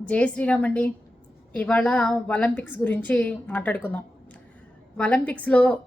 జై శ్రీరామ్ అండి. ఇవాళ ఒలింపిక్స్ గురించి మాట్లాడుకుందాం. ఒలింపిక్స్లో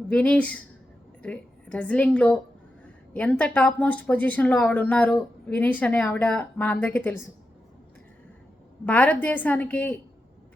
వినీష్ రె- రెజ్లింగ్లో ఎంత టాప్ మోస్ట్ పొజిషన్లో ఆవిడ ఉన్నారో వినీష్ అనే ఆవిడ మనందరికీ తెలుసు. భారతదేశానికి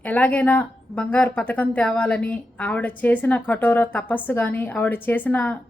ఎలాగైనా బంగారు పథకం తేవాలని ఆవిడ చేసిన కఠోర తపస్సు కానీ ఆవిడ చేసిన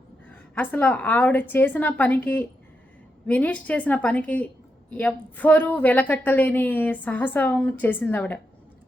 అసలు ఆవిడ చేసిన పనికి వినీష్ చేసిన పనికి ఎవ్వరూ వెలకట్టలేని సాహసం చేసింది ఆవిడ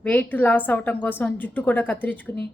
వెయిట్ లాస్ అవటం కోసం జుట్టు కూడా కత్తిరించుకుని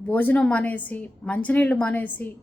భోజనం మానేసి మంచినీళ్ళు మానేసి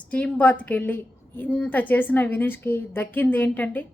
స్టీమ్ బాత్కి వెళ్ళి ఇంత చేసిన వినీష్కి దక్కింది ఏంటండి?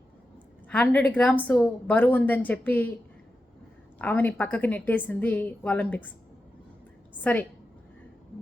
హండ్రెడ్ గ్రామ్స్ బరువు ఉందని చెప్పి ఆమెని పక్కకి నెట్టేసింది ఒలింపిక్స్ సరే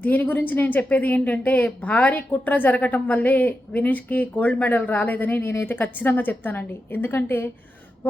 దీని గురించి నేను చెప్పేది ఏంటంటే భారీ కుట్ర జరగటం వల్లే వినీష్కి గోల్డ్ మెడల్ రాలేదని నేనైతే ఖచ్చితంగా చెప్తానండి. ఎందుకంటే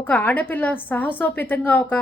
ఒక ఆడపిల్ల సాహసోపేతంగా ఒక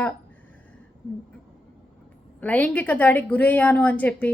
లైంగిక దాడికి గురయ్యాను అని చెప్పి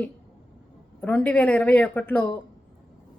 రెండు వేల ఇరవై ఒకటిలో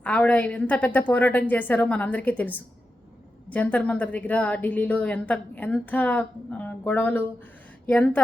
ఆవిడ ఎంత పెద్ద పోరాటం చేశారో మనందరికీ తెలుసు. జంతర్ మంతర్ దగ్గర ఢిల్లీలో ఎంత ఎంత గొడవలు ఎంత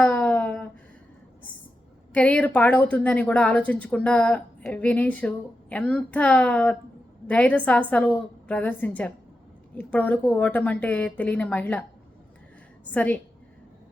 కెరీర్ పాడవుతుందని కూడా ఆలోచించకుండా వినీష్ ఎంత ధైర్య సాహసాలు ప్రదర్శించారు. ఇప్పటివరకు ఓటమంటే తెలియని మహిళ. సరే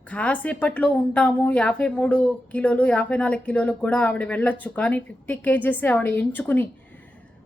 కాసేపట్లో ఉంటాము. యాభై మూడు కిలోలు యాభై నాలుగు కిలోలకు కూడా ఆవిడ వెళ్ళొచ్చు. కానీ ఫిఫ్టీ కేజెస్ ఆవిడ ఎంచుకుని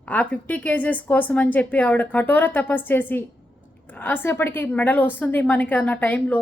ఆ ఫిఫ్టీ కేజెస్ కోసం అని చెప్పి ఆవిడ కఠోర తపస్సు చేసి కాసేపటికి మెడల్ వస్తుంది మనకి అన్న టైంలో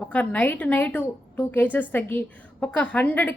ఒక నైట్ నైట్ టూ కేజెస్ తగ్గి ఒక హండ్రెడ్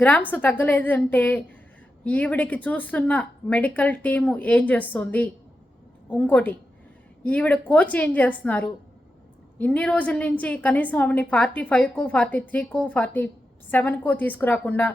గ్రామ్స్ తగ్గలేదంటే ఈవిడికి చూస్తున్న మెడికల్ టీము ఏం చేస్తుంది? ఇంకోటి ఈవిడ కోచ్ ఏం చేస్తున్నారు? ఇన్ని రోజుల నుంచి కనీసం ఆవిడని ఫార్టీ ఫైవ్కో ఫార్టీ త్రీకో ఫార్టీ సెవెన్కో తీసుకురాకుండా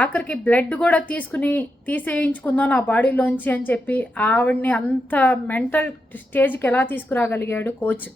ఆఖరికి బ్లడ్ కూడా తీసుకుని తీసేయించుకుందాం నా బాడీలోంచి అని చెప్పి ఆవిడ్ని అంత మెంటల్ స్టేజ్కి ఎలా తీసుకురాగలిగాడు కోచ్?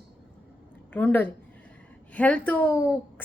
రెండోది హెల్త్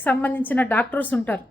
సంబంధించిన డాక్టర్స్ ఉంటారు.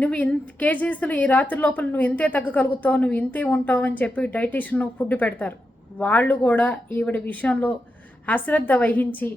నువ్వు ఇన్ కేజీస్లు ఈ రాత్రి లోపల నువ్వు ఇంతే తగ్గగలుగుతావు నువ్వు ఇంతే ఉంటావు అని చెప్పి డైటీషియన్ ఫుడ్ పెడతారు. వాళ్ళు కూడా ఈవిడ విషయంలో అశ్రద్ధ వహించి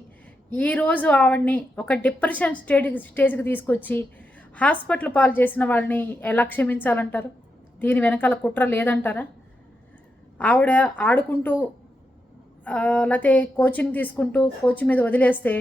ఈరోజు ఆవిడ్ని ఒక డిప్రెషన్ స్టేజ్ స్టేజ్కి తీసుకొచ్చి హాస్పిటల్ పాలు చేసిన వాళ్ళని ఎలా క్షమించాలంటారు? దీని వెనకాల కుట్ర లేదంటారా? ఆవిడ ఆడుకుంటూ లేకపోతే కోచింగ్ తీసుకుంటూ కోచ్ మీద వదిలేస్తే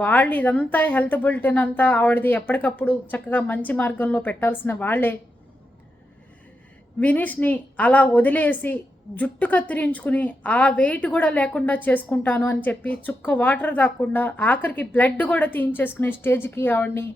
వాళ్ళు ఇదంతా హెల్త్ బులెటిన్ అంతా ఆవిడది ఎప్పటికప్పుడు చక్కగా మంచి మార్గంలో పెట్టాల్సిన వాళ్ళే. వినీష్ని అలా వదిలేసి జుట్టు కత్తిరించుకుని ఆ వెయిట్ కూడా లేకుండా చేసుకుంటాను అని చెప్పి చుక్క వాటర్ తాకుండా ఆఖరికి బ్లడ్ కూడా తీయించేసుకునే స్టేజ్కి ఆవిడని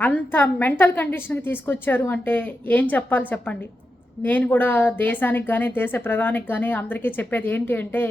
అంత మెంటల్ కండిషన్కి తీసుకొచ్చారు అంటే ఏం చెప్పాలి చెప్పండి. నేను కూడా దేశానికి కానీ దేశ ప్రధానికి కానీ అందరికీ చెప్పేది ఏంటి అంటే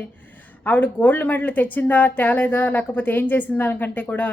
ఆవిడ గోల్డ్ మెడల్ తెచ్చిందా తేలేదా లేకపోతే ఏం చేసిందా దానికంటే కూడా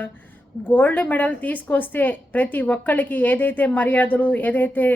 గోల్డ్ మెడల్ తీసుకొస్తే ప్రతి ఒక్కళ్ళకి ఏదైతే మర్యాదలు ఏదైతే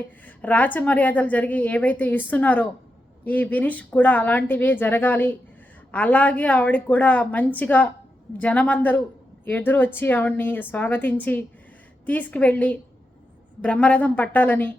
రాచ మర్యాదలు జరిగి ఏవైతే ఇస్తున్నారో ఈ వినిష్ కూడా అలాంటివే జరగాలి. అలాగే ఆవిడకి కూడా మంచిగా జనమందరూ ఎదురు వచ్చి ఆవిడని స్వాగతించి తీసుకువెళ్ళి బ్రహ్మరథం పట్టాలని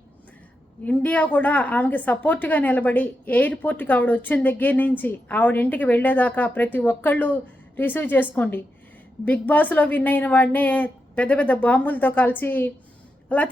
ఇండియా కూడా ఆమెకి సపోర్ట్గా నిలబడి ఎయిర్పోర్ట్కి ఆవిడ వచ్చిన దగ్గర నుంచి ఆవిడ ఇంటికి వెళ్ళేదాకా ప్రతి ఒక్కళ్ళు రిసీవ్ చేసుకోండి. బిగ్ బాస్లో విన్ అయిన వాడినే పెద్ద పెద్ద బాంబులతో కలిసి అలా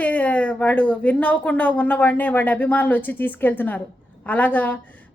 వాడు విన్ అవ్వకుండా ఉన్నవాడినే వాడి అభిమానులు వచ్చి తీసుకెళ్తున్నారు. అలాగా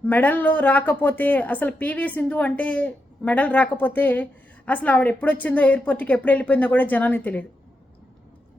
మెడల్ రాకపోతే అసలు పీవీ సింధు అంటే మెడల్ రాకపోతే అసలు ఆవిడ ఎప్పుడు వచ్చిందో ఎయిర్పోర్ట్కి ఎప్పుడు వెళ్ళిపోయిందో కూడా జనానికి తెలియదు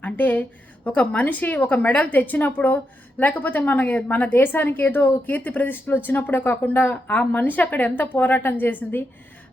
అంటే ఒక మనిషి ఒక మెడల్ తెచ్చినప్పుడు లేకపోతే మన మన దేశానికి ఏదో కీర్తి ప్రతిష్టలు వచ్చినప్పుడే కాకుండా ఆ మనిషి అక్కడ ఎంత పోరాటం చేసింది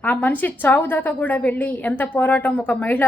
ఆ మనిషి చావు దాకా కూడా వెళ్ళి ఎంత పోరాటం ఒక మహిళ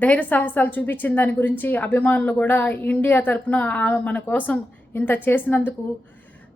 ధైర్య సాహసాలు చూపించిన దాని గురించి అభిమానులు కూడా ఇండియా తరపున ఆమె మన కోసం ఇంత చేసినందుకు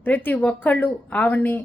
ప్రతి ఒక్కళ్ళు ఆవిడ్ని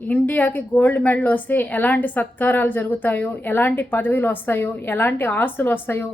ఇండియాకి గోల్డ్ మెడల్ వస్తే ఎలాంటి సత్కారాలు జరుగుతాయో ఎలాంటి పదవులు వస్తాయో ఎలాంటి ఆస్తులు వస్తాయో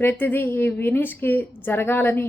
ప్రతిదీ ఈ వినీష్కి జరగాలని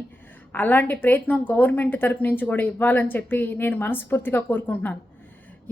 అలాంటి ప్రయత్నం గవర్నమెంట్ తరపు నుంచి కూడా ఇవ్వాలని చెప్పి నేను మనస్ఫూర్తిగా కోరుకుంటున్నాను.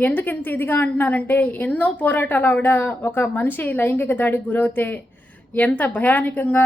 ఎందుకు ఇంత ఇదిగా అంటున్నానంటే ఎన్నో పోరాటాలు ఆవిడ ఒక మనిషి లైంగిక దాడికి గురవుతే ఎంత భయానికంగా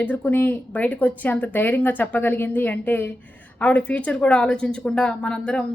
ఎదుర్కొని బయటకు వచ్చి అంత ధైర్యంగా చెప్పగలిగింది అంటే ఆవిడ ఫ్యూచర్ కూడా ఆలోచించకుండా మనందరం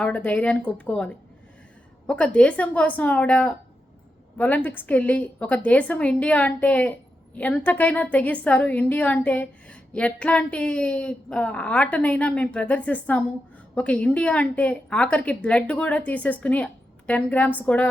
ఆవిడ ధైర్యానికి ఒప్పుకోవాలి. ఒక దేశం కోసం ఆవిడ ఒలింపిక్స్కి వెళ్ళి ఒక దేశం ఇండియా అంటే ఎంతకైనా తెగిస్తారు. ఇండియా అంటే ఎట్లాంటి ఆటనైనా మేము ప్రదర్శిస్తాము. ఒక ఇండియా అంటే ఆఖరికి బ్లడ్ కూడా తీసేసుకుని టెన్ గ్రామ్స్ కూడా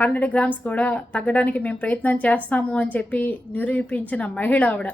హండ్రెడ్ గ్రామ్స్ కూడా తగ్గడానికి మేము ప్రయత్నం చేస్తాము అని చెప్పి నిరూపించిన మహిళ ఆవిడ.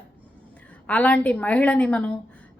అలాంటి మహిళని మనం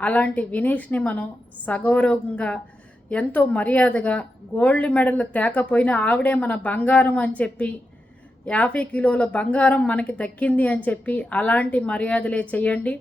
అలాంటి వినీష్ని మనం సగౌరవంగా ఎంతో మర్యాదగా గోల్డ్ మెడల్ తేకపోయినా ఆవిడే మన బంగారం అని చెప్పి యాభై కిలోల బంగారం మనకి దక్కింది అని చెప్పి అలాంటి మర్యాదలే చేయండి.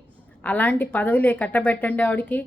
అలాంటి పదవులే కట్టబెట్టండి ఆవిడకి.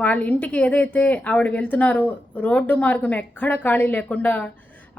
వాళ్ళ ఇంటికి ఏదైతే ఆవిడ వెళ్తున్నారో రోడ్డు మార్గం ఎక్కడ ఖాళీ లేకుండా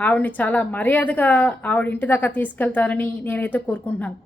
ఆవిడని చాలా మర్యాదగా ఆవిడ ఇంటి దాకా తీసుకెళ్తారని నేనైతే కోరుకుంటున్నాను.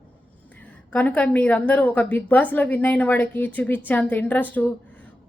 కనుక మీరందరూ ఒక బిగ్ బాస్లో విన్ అయిన వాడికి చూపించేంత ఇంట్రెస్ట్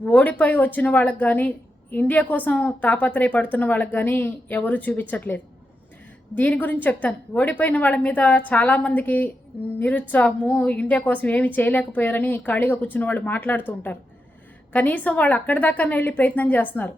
ఓడిపోయి వచ్చిన వాళ్ళకి కానీ ఇండియా కోసం తాపత్రయపడుతున్న వాళ్ళకి కానీ ఎవరు చూపించట్లేదు. దీని గురించి చెప్తాను. ఓడిపోయిన వాళ్ళ మీద చాలామందికి నిరుత్సాహము ఇండియా కోసం ఏమి చేయలేకపోయారని ఖాళీగా కూర్చున్న వాళ్ళు మాట్లాడుతూ ఉంటారు. కనీసం వాళ్ళు అక్కడి దాకా వెళ్ళి ప్రయత్నం చేస్తున్నారు.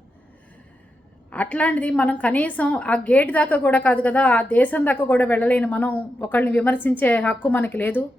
అట్లాంటిది మనం కనీసం ఆ గేట్ దాకా కూడా కాదు కదా ఆ దేశం దాకా కూడా వెళ్ళలేని మనం ఒకళ్ళని విమర్శించే హక్కు మనకి లేదు.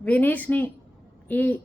వినీష్ని ఈ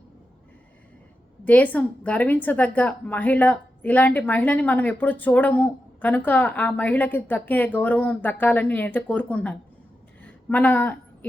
దేశం గర్వించదగ్గ మహిళ ఇలాంటి మహిళని మనం ఎప్పుడు చూడము కనుక ఆ మహిళకి దక్కే గౌరవం దక్కాలని నేనైతే కోరుకుంటున్నాను. మన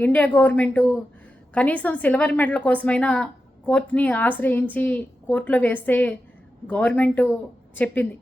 ఇండియా గవర్నమెంటు కనీసం సిల్వర్ మెడల్ కోసమైనా కోర్టుని ఆశ్రయించి కోర్టులో వేస్తే గవర్నమెంటు చెప్పింది.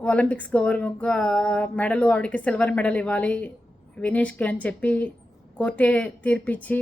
ఒలింపిక్స్ గౌరవ మెడల్ ఆవిడకి సిల్వర్ మెడల్ ఇవ్వాలి వినేష్కి అని చెప్పి కోర్టే తీర్పిచ్చి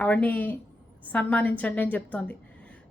ఆవిడని సన్మానించండి అని చెప్తోంది.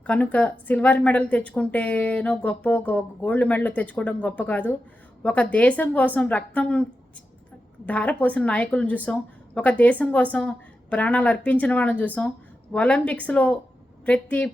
కనుక సిల్వర్ మెడల్ తెచ్చుకుంటేనో గొప్ప గో- గోల్డ్ మెడల్ తెచ్చుకోవడం గొప్ప కాదు. ఒక దేశం కోసం రక్తం ధారపోసిన నాయకులను చూసాం. ఒక దేశం కోసం ప్రాణాలు అర్పించిన వాళ్ళని చూసాం. ఒలింపిక్స్లో ప్రతి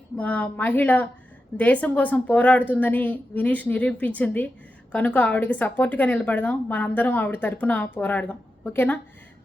మహిళ దేశం కోసం పోరాడుతుందని వినీష్ నిరూపించింది. కనుక ఆవిడకి సపోర్ట్గా నిలబడదాం. మనందరం ఆవిడ తరపున పోరాడదాం. ఓకేనా?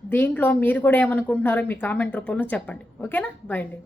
దీంట్లో మీరు కూడా ఏమనుకుంటున్నారో మీ కామెంట్ రూపంలో చెప్పండి. ఓకేనా? బాయ్ అండి.